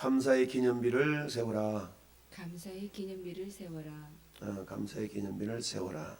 감사의 기념비를 세우라. 감사의 기념비를 세워라. 어, 감사의 기념비를 세워라.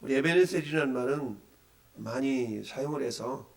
우리 에베네셀이라는 말은 많이 사용을 해서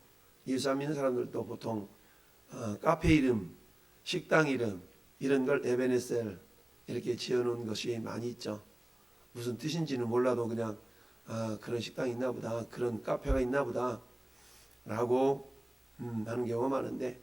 예수 믿는 사람들도 보통 어, 카페 이름, 식당 이름 이런 걸 에베네셀 이렇게 지어놓은 것이 많이 있죠. 무슨 뜻인지는 몰라도 그냥 아, 그런 식당이 있나 보다, 그런 카페가 있나 보다 라고 음, 하는 경우가 많은데 아,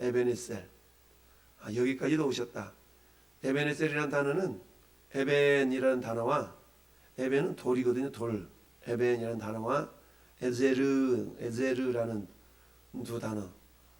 에베네셀 아, 여기까지도 오셨다. 에베네셀이라는 단어는 에벤이라는 단어와 에벤은 돌이거든요. 돌. 에벤이라는 단어와 에제르 에제르라는 두 단어.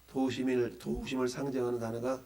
도심을 도심을 상징하는 단어가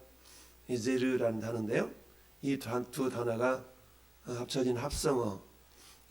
에제르라는 단어인데요. 이 두 단어가 합쳐진 합성어.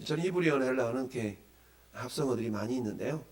저는 히브리어나 헬라어는 이렇게 합성어들이 많이 있는데요.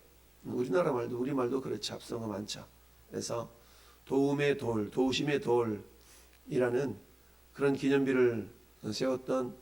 우리나라 말도 우리 말도 그렇지 합성어 많죠. 그래서 도움의 돌, 도심의 돌이라는 그런 기념비를 세웠던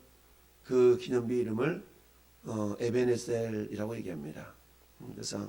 그 기념비 이름을 어, 에베네셀이라고 얘기합니다. 음, 그래서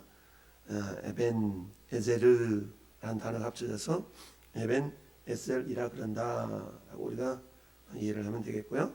어, 에벤 에제르라는 단어가 합쳐져서 에벤 에셀이라 그런다라고 우리가 이해를 하면 되겠고요.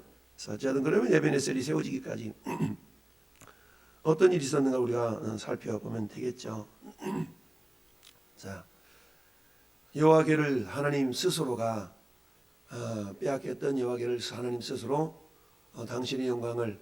어쨌든 그러면 에베네셀이 세워지기까지 어떤 일이 있었는가 우리가 어, 살펴보면 되겠죠. 자 여호와께를 하나님 스스로가 어, 빼앗겼던 여호와께를 하나님 스스로 어, 당신의 영광을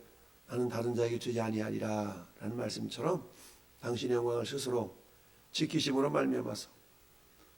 나는 다른 자에게 주지 아니하리라라는 말씀처럼 당신의 영광을 스스로 지키심으로 말미암아서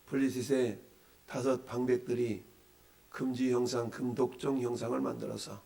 블리셋의 다섯 방백들이 금지 형상, 금독종 형상을 만들어서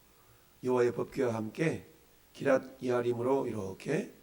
여호와의 법궤와 함께 기랏 이하림으로 이렇게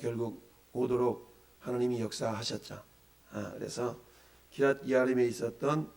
결국 오도록 하나님이 역사하셨죠. 아, 그래서 기랏 이하림에 있었던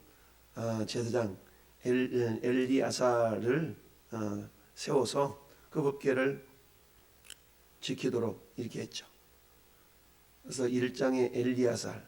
아, 제사장 엘, 엘리아사를 어, 세워서 그 법궤를 지키도록 이렇게 했죠. 그래서 1장의 엘리아살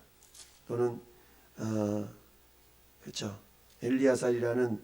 또는 어, 그렇죠. 엘리아살이라는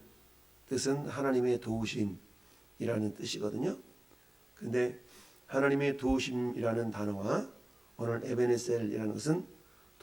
뜻은 하나님의 도우심이라는 뜻이거든요. 근데 하나님의 도우심이라는 단어와 오늘 에베네셀이라는 것은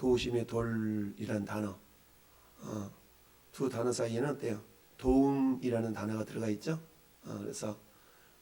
도우심의 돌이라는 단어 어, 두 단어 사이에는 어때요? 도움이라는 단어가 들어가 있죠. 어, 그래서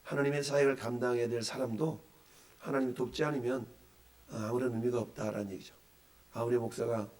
하나님의 사역을 감당해야 될 사람도 하나님이 돕지 않으면 어, 아무런 의미가 없다라는 얘기죠. 아무리 목사가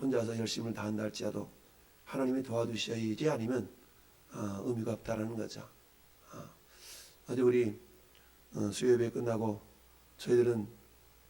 혼자서 열심을 다한다 할지라도 하나님이 도와주셔야지 아니면 어, 의미가 없다라는 거죠. 어, 어제 우리 어, 수요예배 끝나고 저희들은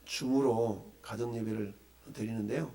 줌으로 가정 예배를 드리는데요.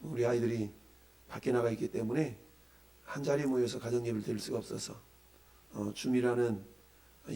우리 아이들이 밖에 나가 있기 때문에 한 자리에 모여서 가정 예배를 드릴 수가 없어서 어, 줌이라는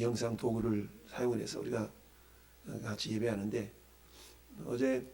영상 도구를 사용을 해서 우리가 같이 예배하는데 어제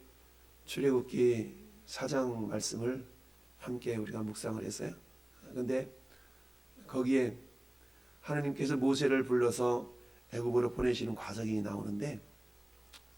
출애굽기 사장 말씀을 함께 우리가 묵상을 했어요. 그런데 거기에 하나님께서 모세를 불러서 애굽으로 보내시는 과정이 나오는데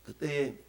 그때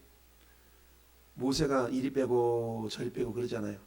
모세가 이리 빼고 저리 빼고 그러잖아요.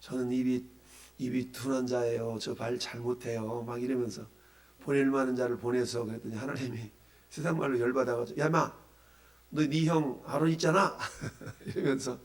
저는 입이 입이 둔한 자예요. 저 발 잘못해요. 막 이러면서 보낼 만한 자를 보내서 그랬더니 하나님이 세상 말로 열받아가지고 야마 너 네 형 아론 있잖아 이러면서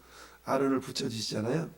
아론을 붙여주시잖아요.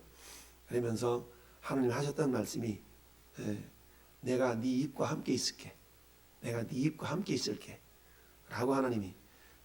그러면서 하나님 하셨던 말씀이 예, 내가 네 입과 함께 있을게. 내가 네 입과 함께 있을게. 라고 하나님이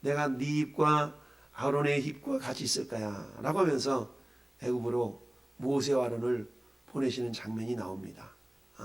내가 네 입과 아론의 입과 같이 있을 거야. 라고 하면서 애굽으로 모세와 아론을 보내시는 장면이 나옵니다. 어,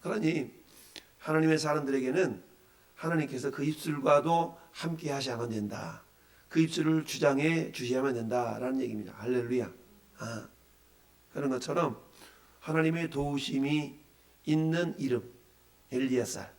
그러니 하나님의 사람들에게는 하나님께서 그 입술과도 함께 하셔야만 된다. 그 입술을 주장해 주셔야만 된다라는 얘기입니다. 할렐루야. 아, 그런 것처럼 하나님의 도우심이 있는 이름 엘리야살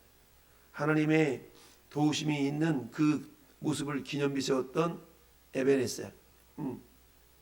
하나님의 도우심이 있는 그 모습을 기념비 세웠던 에베네셀 음,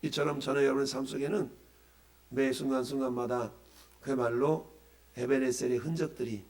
이처럼 저는 여러분의 삶 속에는 매 순간순간마다 그야말로 에베네셀의 흔적들이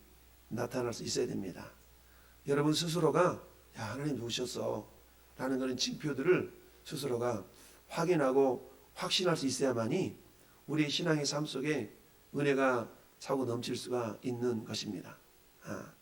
나타날 수 있어야 됩니다. 여러분 스스로가 야 하나님 누구셨어 라는 그런 징표들을 스스로가 확인하고 확신할 수 있어야만이 우리 신앙의 삶 속에 은혜가 차고 넘칠 수가 있는 것입니다. 아,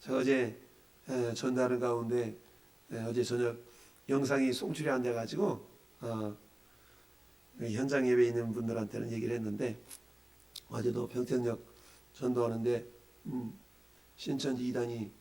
제가 어제 에, 전달은 가운데 에, 어제 저녁 영상이 송출이 안 돼가지고 어, 그 현장 예배 있는 분들한테는 얘기를 했는데 어제도 평택역 전도하는데 음, 신천지 이단이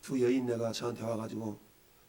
두 여인네가 저한테 와가지고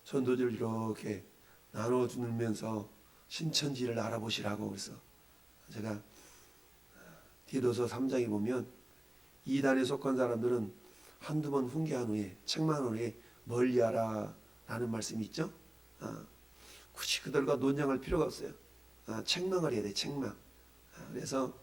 전도지를 이렇게 나눠주면서 신천지를 알아보시라고 그래서 제가 디도서 3장에 보면 이단에 속한 사람들은 한두 번 훈계한 후에 책망한 후에 멀리하라 라는 말씀이 있죠. 아, 굳이 그들과 논쟁할 필요가 없어요. 아, 책망을 해야 돼 책망. 아, 그래서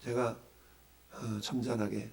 제가 어, 점잖하게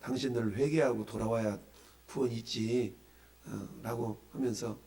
당신들 회개하고 돌아와야 구원이 있지 어, 라고 하면서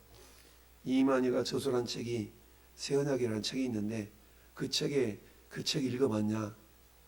이만희가 저술한 책이 세언약이라는 책이 있는데 그 책에 그 책 읽어봤냐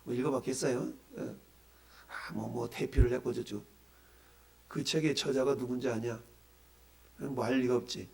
뭐 읽어봤겠어요? 어. 아뭐 뭐 대피를 해보죠 그 책의 저자가 누군지 아냐? 뭐알 리가 없지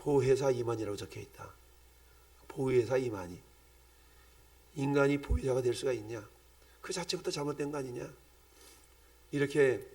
보혜사 이만이라고 적혀 있다 보혜사 이만이 인간이 보혜사가 될 수가 있냐 그 자체부터 잘못된 거 아니냐 이렇게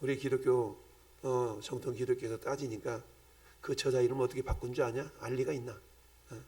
우리 기독교 어, 정통 기독교에서 따지니까 그 저자 이름 어떻게 바꾼 줄 아냐? 알 리가 있나? 어.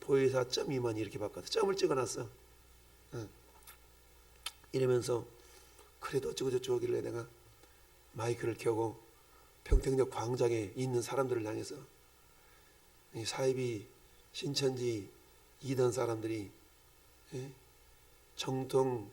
보혜사 점 이만이 이렇게 바꿨어. 점을 찍어놨어. 어. 이러면서 그래도 어쩌고 저쩌고 하길래 내가 마이크를 켜고 평택역 광장에 있는 사람들을 향해서 이 사이비 신천지 이단 사람들이 예? 정통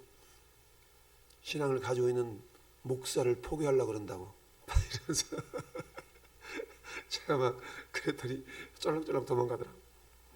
신앙을 가지고 있는 목사를 포기하려고 그런다고 이러면서 제가 막 그랬더니 쫄랑쫄랑 도망가더라.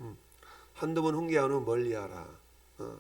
음. 한두 번 훈계하는 멀리하라. 어.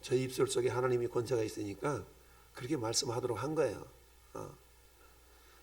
저 입술 속에 하나님이 권세가 있으니까 그렇게 말씀하도록 한 거예요. 어.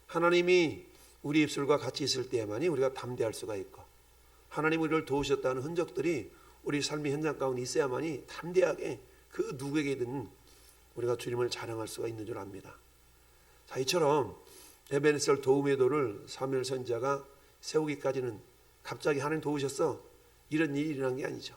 하나님이 우리 입술과 같이 있을 때만이 우리가 담대할 수가 있고 하나님 우리를 도우셨다는 흔적들이 우리 삶의 현장 가운데 있어야만이 담대하게 그 누구에게든 우리가 주님을 자랑할 수가 있는 줄 압니다. 자, 이처럼 에베네셀 도움의 돌을 사무엘 선지자가 세우기까지는 갑자기 하나님 도우셨어 이런 일이 일어난 게 아니죠.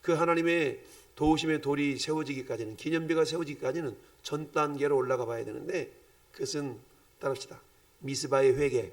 그 하나님의 도우심의 돌이 세워지기까지는 기념비가 세워지기까지는 전 단계로 올라가 봐야 되는데 그것은 따릅시다. 미스바의 회개.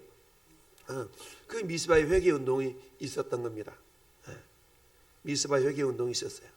어, 그 미스바의 회개 운동이 있었던 겁니다. 예. 미스바 회개 운동이 있었어요.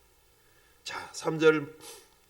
자, 3절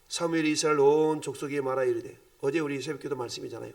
사무엘이 이스라엘 온 족속에 말하 이르되 어제 우리 새벽기도 말씀이잖아요.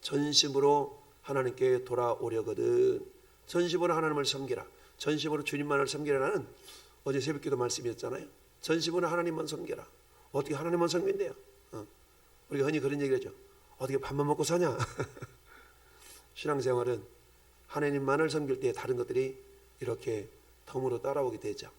전심으로 하나님께 돌아오려거든. 전심으로 하나님을 섬기라. 전심으로 주님만을 섬기라는 어제 새벽기도 말씀이었잖아요. 전심으로 하나님만 섬겨라. 어떻게 하나님만 섬긴대요? 어. 우리가 흔히 그런 얘기를 하죠. 어떻게 밥만 먹고 사냐? 신앙생활은 하나님만을 섬길 때 다른 것들이 이렇게 덤으로 따라오게 되죠.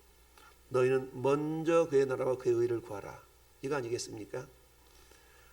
너희는 먼저 그의 나라와 그의 의를 구하라. 이거 아니겠습니까?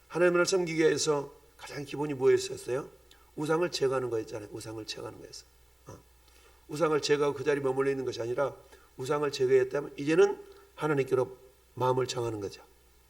하나님을 섬기기 위해서 가장 기본이 뭐였었어요? 우상을 제거하는 거였잖아요. 우상을 제거하는 거였어. 어. 우상을 제거하고 그 자리에 머물러 있는 것이 아니라 우상을 제거했다면 이제는 하나님께로 마음을 정하는 거죠.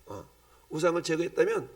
어. 우상을 제거했다면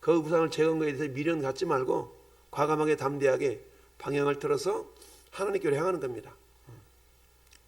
그 우상을 제거한 것에 대해서 미련 갖지 말고 과감하게 담대하게 방향을 틀어서 하나님께로 향하는 겁니다. 어.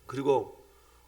그리고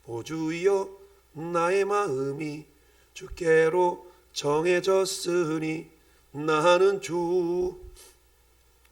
오주여 나의 마음이 주께로 정해졌으니 나는 주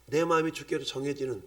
내 마음이 주께로 정해지는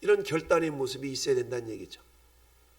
이런 결단의 모습이 있어야 된다는 얘기죠.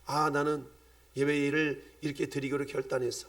아 나는 예배를 이렇게 드리기로 결단했어.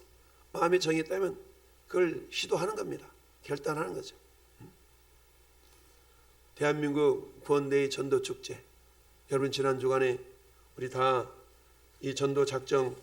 마음에 정했다면 그걸 시도하는 겁니다. 결단하는 거죠. 대한민국 구원대의 전도 축제. 여러분 지난 주간에 우리 다 이 전도 작정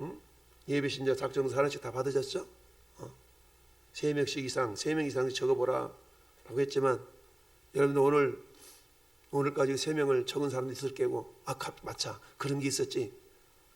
음? 예배 신자 작정 하나씩 다 받으셨죠? 어. 세 명씩 이상, 세 명 이상 적어보라라고 했지만 여러분들 오늘 오늘까지 세 명을 적은 사람도 있을 게고 아 맞자 그런 게 있었지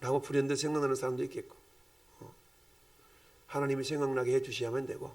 라고 불현듯 생각나는 사람도 있겠고 어. 하나님이 생각나게 해주셔야만 되고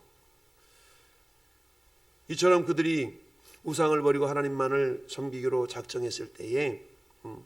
이처럼 그들이 우상을 버리고 하나님만을 섬기기로 작정했을 때에 음,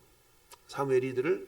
사무엘이 들을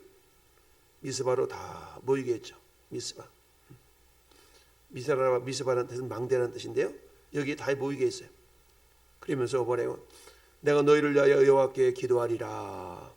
미스바로 다 모이게 했죠. 미스바. 미스바라 미스바라는 뜻은 망대라는 뜻인데요. 여기에 다 모이게 했어요. 그러면서 뭐래요? 내가 너희를 위하여 여호와께 기도하리라.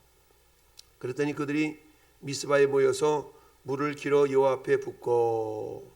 그랬더니 그들이 미스바에 모여서 물을 길어 여호와 앞에 붓고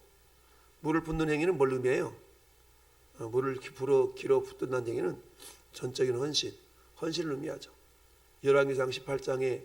물을 붓는 행위는 뭘 의미해요? 어, 물을 깊으로 길어 붙든다는 얘기는 전적인 헌신, 헌신을 의미하죠. 열왕기상 18장에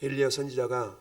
엘리야 선지자가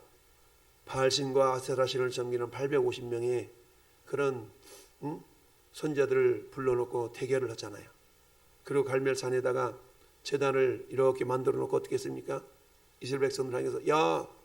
바알신과 아세라신을 섬기는 850명의 그런 음? 선자들을 불러놓고 대결을 하잖아요. 그리고 갈멜산에다가 재단을 이렇게 만들어 놓고 어떻게 했습니까? 이스라엘 백성들 향해서 야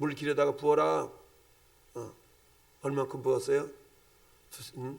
물 길에다가 부어라. 어, 얼만큼 부었어요? 음?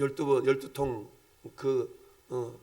12, 12통 그 어,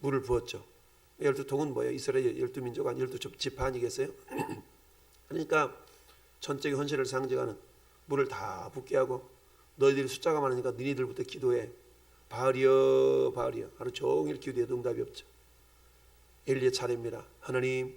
물을 부었죠. 12통은 뭐예요? 이스라엘 12민족 아니 12지파 아니겠어요? 그러니까 전적인 헌신을 상징하는 물을 다 붓게 하고 너희들이 숫자가 많으니까 너희들부터 기도해. 바리여 바리여 하루 종일 기도해도 응답이 없죠. 엘리의 차례입니다. 하나님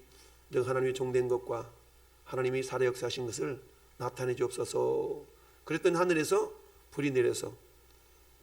너 하나님이 종된 것과 하나님이 살아 역사하신 것을 나타내 주옵소서. 그랬더니 하늘에서 불이 내려서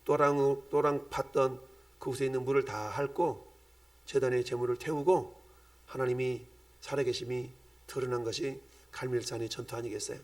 또랑 또랑 팠던 그곳에 있는 물을 다 핥고 제단의 제물을 태우고 하나님이 살아계심이 드러난 것이 갈멜산의 전투 아니겠어요?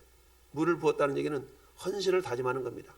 물을 부었다는 얘기는 헌신을 다짐하는 겁니다.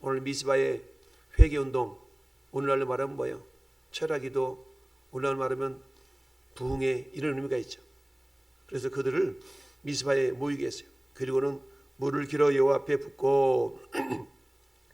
오늘 미스바의 회개 운동 오늘날로 말하면 뭐예요? 철학기도 오늘날 말하면 부흥회 이런 의미가 있죠. 그래서 그들을 미스바에 모이게 했어요. 그리고는 물을 길어 여호와 앞에 붓고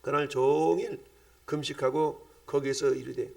그날 종일 금식하고 거기에서 이르되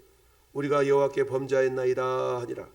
우리가 여호와께 범죄하였나이다 하니라.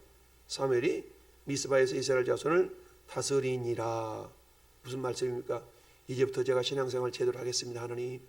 사무엘이 미스바에서 이스라엘 자손을 다스리니라. 무슨 말씀입니까? 이제부터 제가 신앙생활 제대로 하겠습니다. 하나님.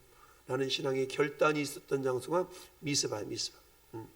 나는 신앙의 결단이 있었던 장소가 미스바야 미스바. 음.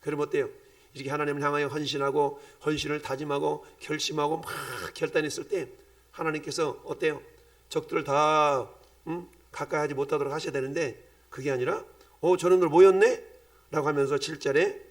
그럼 어때요? 이렇게 하나님을 향하여 헌신하고 헌신을 다짐하고 결심하고 막 결단했을 때 하나님께서 어때요? 적들을 다 음? 가까이 하지 못하도록 하셔야 되는데 그게 아니라 어걸 모였네? 라고 하면서 7절에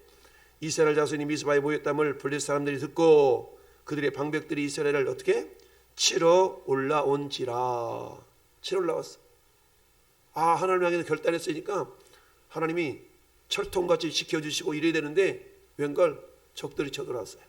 이스라엘 자손이 미스바에 모였담을 블레 사람들이 듣고 그들의 방백들이 이스라엘을 어떻게 치러 올라온지라 치러 올라왔어. 아 하나님 향해서 결단했으니까 하나님이 철통같이 지켜주시고 이래야 되는데 웬걸 적들이 쳐들어왔어요.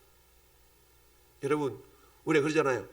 여러분 우리 그러잖아요.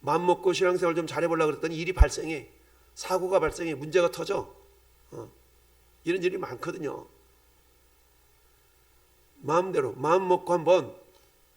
마음 먹고 신앙생활 좀 잘해보려고 그랬더니 일이 발생해 사고가 발생해 문제가 터져 어. 이런 일이 많거든요. 마음대로 마음 먹고 한번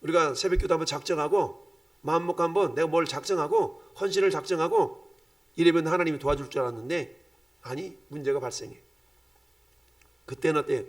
우리가 새벽기도 한번 작정하고 마음 먹고 한번 내가 뭘 작정하고 헌신을 작정하고 이러면 하나님이 도와줄 줄 알았는데 아니 문제가 발생해. 그때는 어때?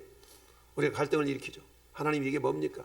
우리가 갈등을 일으키죠. 하나님 이게 뭡니까?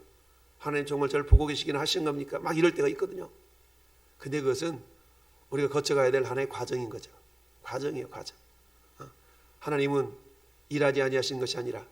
하나님 정말 저를 보고 계시긴 하신 겁니까? 막 이럴 때가 있거든요. 근데 그것은 우리가 거쳐가야 될 하나의 과정인 거죠. 과정이에요, 과정. 어? 하나님은 일하지 아니하신 것이 아니라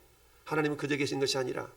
하나님은 그저 계신 것이 아니라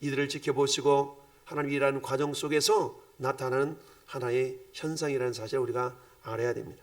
이들을 지켜보시고 하나님 일하는 과정 속에서 나타나는 하나의 현상이라는 사실을 우리가 알아야 됩니다.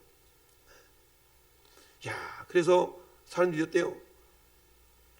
야, 그래서 사람들이 어때요?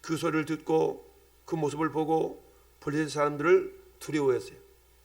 그 소리를 듣고 그 모습을 보고 블레셋 사람들을 두려워했어요.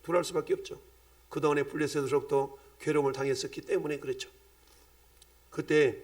두려울 수밖에 없죠. 그동안에 블레셋으로부터 괴로움을 당했었기 때문에 그렇죠. 그때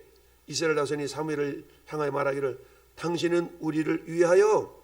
이스라엘 자손이 사무엘을 향하여 말하기를 당신은 우리를 위하여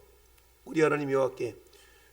우리 하나님 여호와께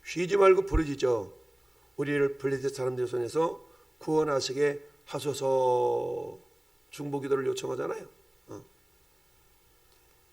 쉬지 말고 부르짖어 우리를 블레셋 사람들 손에서 구원하시게 하소서 중보기도를 요청하잖아요. 어.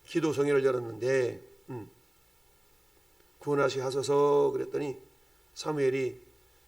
기도 성회를 열었는데 음. 구원하시게 하소서 그랬더니 사무엘이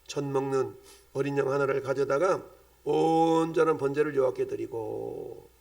전 먹는 어린 양 하나를 가져다가 온전한 번제를 여호와께 드리고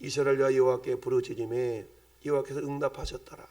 이스라엘 여호와께 부르짖음에 여호와께서 응답하셨더라.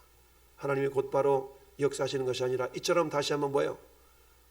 하나님이 곧바로 역사하시는 것이 아니라 이처럼 다시 한번 뭐예요?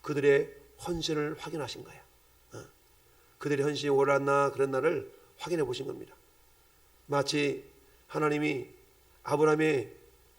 그들의 헌신을 확인하신 거예요. 어. 그들의 헌신이 옳았나 날을 확인해 보신 겁니다. 마치 하나님이 아브라함의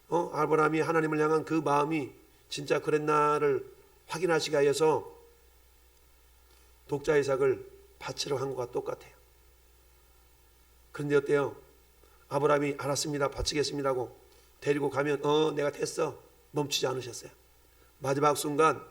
어? 아브라함이 하나님을 향한 그 마음이 진짜 그랬나를 확인하시기 위해서 독자 이삭을 바치러 한 것과 똑같아요. 그런데 어때요? 아브라함이 알았습니다. 바치겠습니다고 데리고 가면 어 내가 됐어 멈추지 않으셨어요. 마지막 순간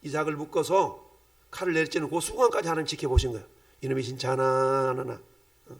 이삭을 묶어서 칼을 내리치는 그 순간까지 하나님 지켜보신 거예요. 이놈이 진짜 하나 하나 어.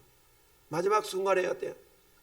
마지막 순간에 어때요?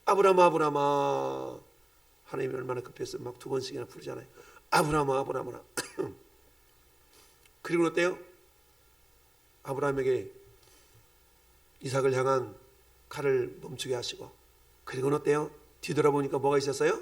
아브라함 아브라함아 하나님이 얼마나 급했어 막두 번씩이나 부르잖아요. 아브라함아 아브라함아 그리고 어때요? 아브라함에게 이삭을 향한 칼을 멈추게 하시고 그리고 어때요? 뒤돌아보니까 뭐가 있었어요?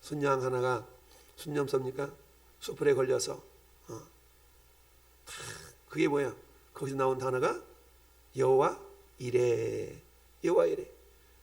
순양 하나가 순념섭니까? 수풀에 걸려서 어. 그게 뭐야? 거기서 나온 단어가 여호와 이래 여호와 이래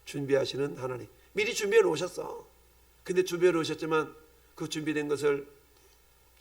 준비하시는 하나님. 미리 준비해 놓으셨어. 근데 준비해 놓으셨지만 그 준비된 것을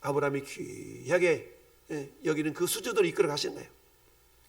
아브라함이 귀하게 예, 여기는 그 수준으로 이끌어 가신 거예요.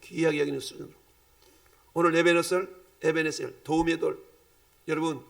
귀하게 여기는 수준으로. 오늘 에베네셀, 에베네셀 도움의 돌. 여러분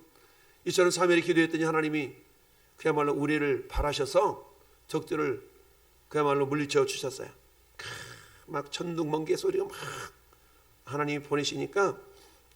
이처럼 3일에 기도했더니 하나님이 그야말로 우리를 바라셔서 적들을 그야말로 물리쳐 주셨어요. 크, 막 천둥 번개 소리가 막 하나님이 보내시니까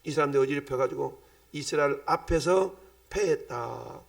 이 사람들 어지럽혀 가지고 이스라엘 앞에서 패했다.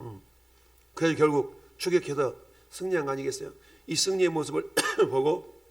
음. 그래서 결국 추격해서 승리한 거 아니겠어요? 이 승리의 모습을 보고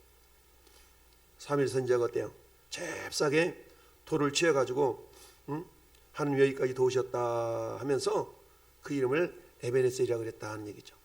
3일 선지자가 어때요? 잽싸게 돌을 치어가지고 음? 하나님 여기까지 도우셨다 하면서 그 이름을 에베네셀이라고 그랬다 하는 얘기죠.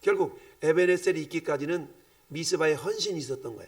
결국 에베네셀이 있기까지는 미스바의 헌신이 있었던 거야.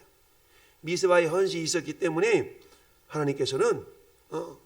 미스바의 헌신이 있었기 때문에 하나님께서는 어,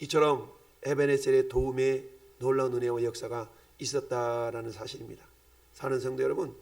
이처럼 에베네셀의 도움에 놀라운 은혜와 역사가 있었다라는 사실입니다. 사는 성도 여러분,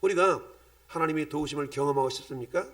우리가 하나님의 도우심을 경험하고 싶습니까?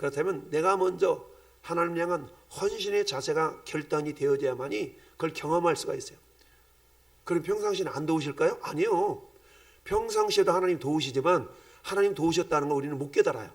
그렇다면 내가 먼저 하나님 향한 헌신의 자세가 결단이 되어져야만이 그걸 경험할 수가 있어요. 그럼 평상시는 안 도우실까요? 아니요. 평상시에도 하나님 도우시지만 하나님 도우셨다는 걸 우리는 못 깨달아요.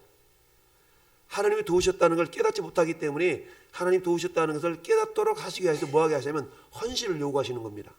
하나님이 도우셨다는 걸 깨닫지 못하기 때문에 하나님 도우셨다는 것을 깨닫도록 하시기 위해서 뭐하게 하시냐면 헌신을 요구하시는 겁니다.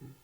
음.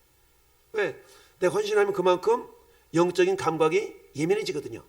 왜? 내가 헌신하면 그만큼 영적인 감각이 예민해지거든요.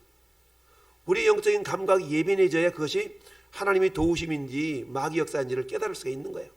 우리 영적인 감각이 예민해져야 그것이 하나님의 도우심인지 마귀 역사인지를 깨달을 수가 있는 거예요.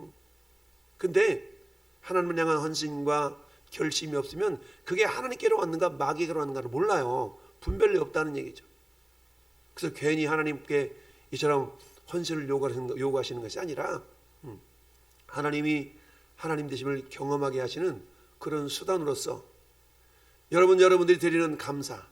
음. 근데 하나님을 향한 헌신과 결심이 없으면 그게 하나님께로 왔는가 마귀께로 왔는가를 몰라요. 분별이 없다는 얘기죠. 그래서 괜히 하나님께 이처럼 헌신을 요구하시는, 요구하시는 것이 아니라 음, 하나님이 하나님 되심을 경험하게 하시는 그런 수단으로서 여러분 여러분들이 드리는 감사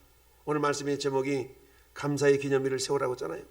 오늘 말씀의 제목이 감사의 기념일을 세우라고 했잖아요.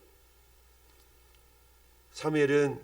사무엘은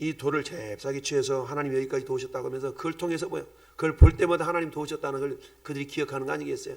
이 돌을 잽싸게 취해서 하나님 여기까지 도우셨다고 하면서 그걸 통해서 뭐요? 그걸 볼 때마다 하나님 도우셨다는 걸 그들이 기억하는 거 아니겠어요?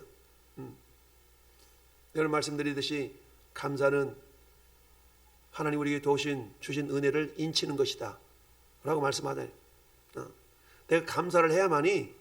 음. 오늘 말씀드리듯이 감사는 하나님 우리에게 도우신 주신 은혜를 인치는 것이다. 라고 말씀하잖아요. 어. 내가 감사를 해야만이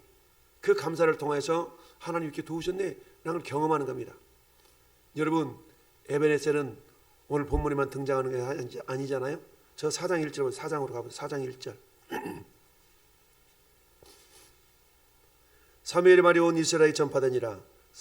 그 감사를 통해서 하나님 이렇게 도우셨네. 라는 걸 경험하는 겁니다. 여러분, 에베네셀은 오늘 본문에만 등장하는 게 아니- 아니잖아요. 저 4장 1절, 4장으로 가보세요. 4장 1절. 사무엘의 말이 온 이스라엘이 전파되니라.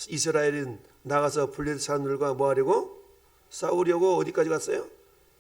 이스라엘은 나가서 블레셋 사람들과 뭐 하려고? 싸우려고 어디까지 갔어요?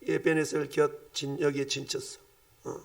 에베네셀 곁 진, 여기에 진쳤어. 어.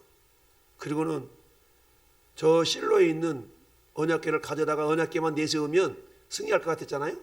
그리고는 저 실로에 있는 언약궤를 가져다가 언약궤만 내세우면 승리할 것 같았잖아요.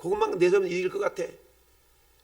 그것만 내세우면 이길 것 같아.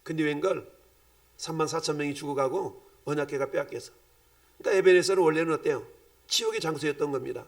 근데 웬걸 3만 4천 명이 죽어가고 언약궤가 빼앗겨서. 그러니까 에베네셀은 원래는 어때요? 치욕의 장소였던 겁니다.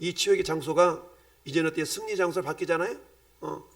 이 치욕의 장소가 이제는 어때요? 승리 장소로 바뀌잖아요. 어.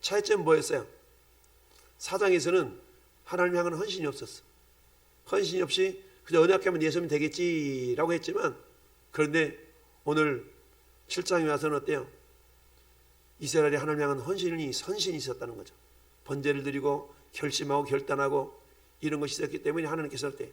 차이점은 뭐였어요? 사장에서는 하나님 향한 헌신이 없었어. 헌신이 없이 그저 언약궤만 내세우면 되겠지라고 했지만 그런데 오늘 7장에 와서는 어때요? 이스라엘이 하나님 향한 헌신이 선신이 있었다는 거죠. 번제를 드리고 결심하고 결단하고 이런 것이 있었기 때문에 하나님께서 할 때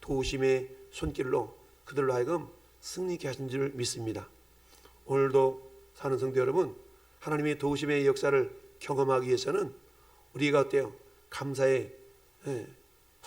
도우심의 손길로 그들로 하여금 승리케 하신 줄 믿습니다. 오늘도 사는 성도 여러분, 하나님의 도우심의 역사를 경험하기 위해서는 우리가 어때요? 감사의 예,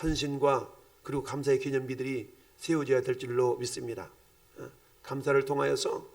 헌신과 그리고 감사의 기념비들이 세워져야 될 줄로 믿습니다. 어, 감사를 통하여서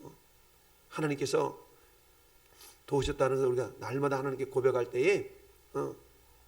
어, 하나님께서 도우셨다는 것을 우리가 날마다 하나님께 고백할 때에 어,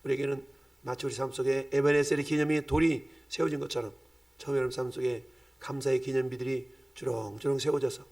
우리에게는 마치 우리 삶 속에 에베네셀의 기념이 돌이 세워진 것처럼 처음 여러분 삶 속에 감사의 기념비들이 주렁주렁 세워져서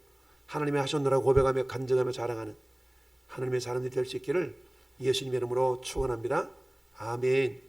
하나님의 하셨노라고 고백하며 간증하며 자랑하는 하나님의 사람들이 될 수 있기를 예수님의 이름으로 축원합니다. 아멘.